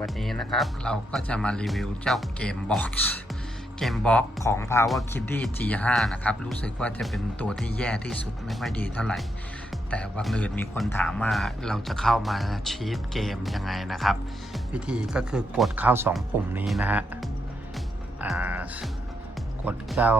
วันนี้นะครับ เราก็จะมารีวิวเจ้าเกมบ็อกซ์เกมบ็อกของ Power Kiddy G5 นะครับ รู้สึกว่าจะเป็นตัวที่แย่ที่สุดไม่ค่อยดีเท่าไหร่ แต่บังเอิญมีคนถามว่าเราจะเข้ามาชีตเกมยังไงนะครับ วิธีก็คือกดเข้า 2 ปุ่มนี้นะฮะกดเจ้า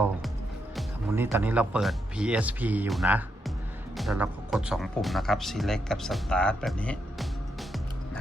สมมตินี่ตอนนี้เราเปิด PSP อยู่นะ แล้วเราก็กด 2 ปุ่มนะครับ select กับ start แบบนี้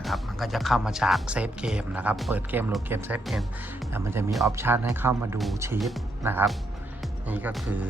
นะครับมันก็จะเข้ามาฉากเซฟเกมนะครับเปิดเกมโหลดเกมเซฟเกมแล้วมันจะมีออปชันให้เข้ามาดูชีตนะครับ นี่ก็คือ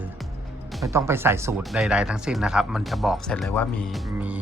ไม่ต้องไปใส่สูตรใด ๆ ทั้งสิ้นนะครับ มันจะบอกเสร็จเลยว่ามีมี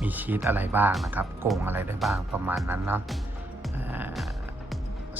มีชีตอะไรบ้างนะครับ โกงอะไรได้บ้างประมาณนั้นเนาะ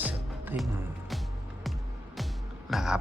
setting นะครับ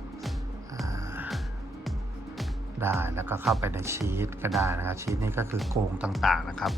ได้แล้วก็เข้าไปในชีตก็ได้นะครับชีตนี่ก็คือโกงต่างๆนะครับ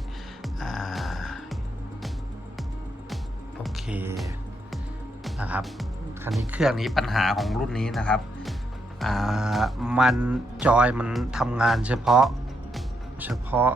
นะครับ คันนี้เครื่องนี้ปัญหาของรุ่นนี้นะครับอ่ามันจอยมันทำงานเฉพาะเฉพาะ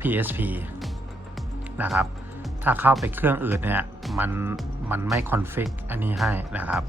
PSP นะครับ ถ้าเข้าไปเครื่องอื่นเนี่ย มัน มันไม่คอนฟิกอันนี้ให้นะครับ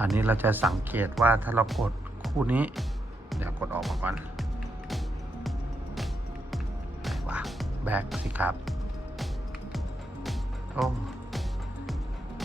อันนี้เราจะสังเกตว่าถ้าเรากดคู่นี้ เดี๋ยวกดออกมาก่อนไหนวะแบกสิครับ โอ้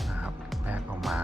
นะครับแบกออกมา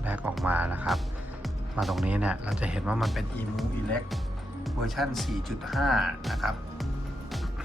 แบกออกมานะครับ มาตรงนี้เนี่ยเราจะเห็นว่ามันเป็น emu elect เวอร์ชัน4.5 นะครับ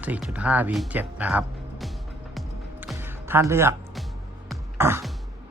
4.5 V7 นะครับ ถ้าเลือก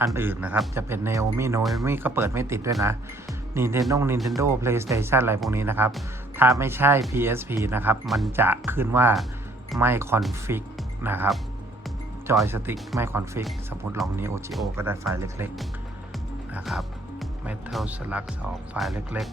อันอื่นนะครับ จะเป็น Naomi Naomi ก็เปิดไม่ติดด้วยนะ Nintendo Nintendo PlayStation อะไรพวกนี้นะครับ ถ้าไม่ใช่ PSP นะครับ มันจะขึ้นว่าไม่คอนฟิกนะครับ จอยสติ๊กไม่คอนฟิก สมมติลอง Neo Geo ก็ได้ไฟล์เล็กๆ นะครับ Metal Slug 2ไฟล์เล็ก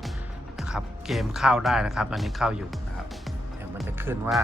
ๆ นะครับ เกมเข้าได้นะครับตอนนี้เข้าอยู่นะครับ เดี๋ยวมันจะขึ้นว่า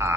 อ่า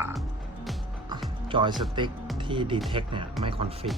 จอยสติ๊กที่ Detect เนี่ย ไม่คอนฟิก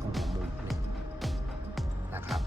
ตรงหัวมุมนี้นะครับ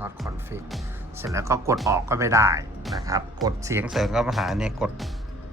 not config เสร็จแล้วก็กดออกก็ไม่ได้นะครับ กดเสียงเสริมก็มาหาเนี่ยกด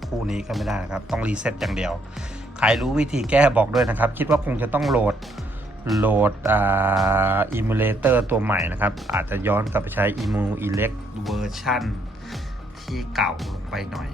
คู่นี้ก็ไม่ได้นะครับ ต้องรีเซ็ตอย่างเดียว ใครรู้วิธีแก้บอกด้วยนะครับ คิดว่าคงจะต้องโหลดโหลดอ่า emulator ตัวใหม่นะครับ อาจจะย้อนกลับไปใช้ emu elect เวอร์ชันที่เก่าลงไปหน่อย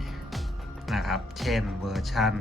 นะครับ เช่นเวอร์ชัน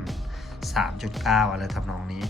3.9 อะไรทำนองนี้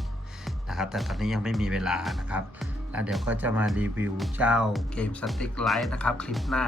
นะครับ แต่ตอนนี้ยังไม่มีเวลานะครับ แล้วเดี๋ยวก็จะมารีวิวเจ้าเกมสติ๊กไลท์นะครับ คลิปหน้า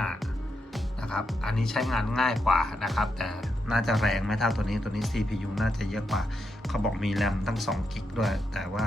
นะครับ อันนี้ใช้งานง่ายกว่านะครับ แต่ น่าจะแรงไม่เท่าตัวนี้ตัวนี้ CPU น่าจะเยอะกว่า เขาบอกมีแรมตั้ง2กิกด้วย แต่ว่า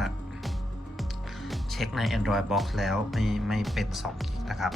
เช็คใน Android Box แล้วไม่ไม่เป็น2กิกนะครับ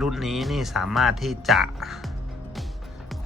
รุ่นนี้นี่สามารถที่จะ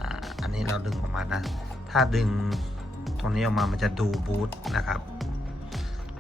อ่าอันนี้เราดึงออกมานะ ถ้าดึงตรงนี้ออกมามันจะดูบูตนะครับ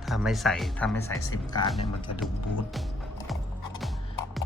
ถ้าไม่ใส่ถ้าไม่ใส่ซิมการ์ดเนี่ยมันจะดูบูต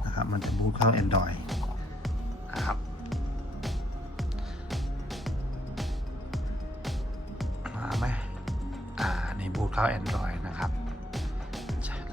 นะครับ มันจะบูตเข้า Android า Android นะครับ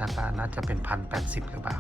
ราคาน่าจะเป็นพันแปดสิบหรือเปล่า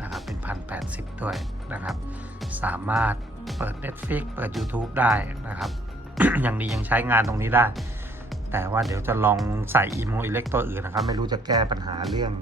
นะครับเป็นพันแปดสิบด้วยนะครับ สามารถเปิด Netflix เปิด YouTube ได้นะครับ อย่างนี้ยังใช้งานตรงนี้ได้ แต่ว่าเดี๋ยวจะลองใส่ Emo Elect ตัวอื่นนะครับ ไม่รู้จะแก้ปัญหาเรื่อง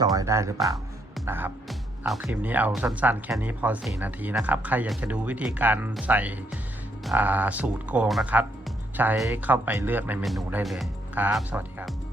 จอยได้หรือเปล่านะครับ เอาคลิปนี้เอาสั้นๆ แค่นี้พอ 4 นาทีนะครับ ใครอยากจะดูวิธีการใส่สูตรโกงนะครับ ใช้เข้าไปเลือกในเมนูได้เลยครับ สวัสดีครับ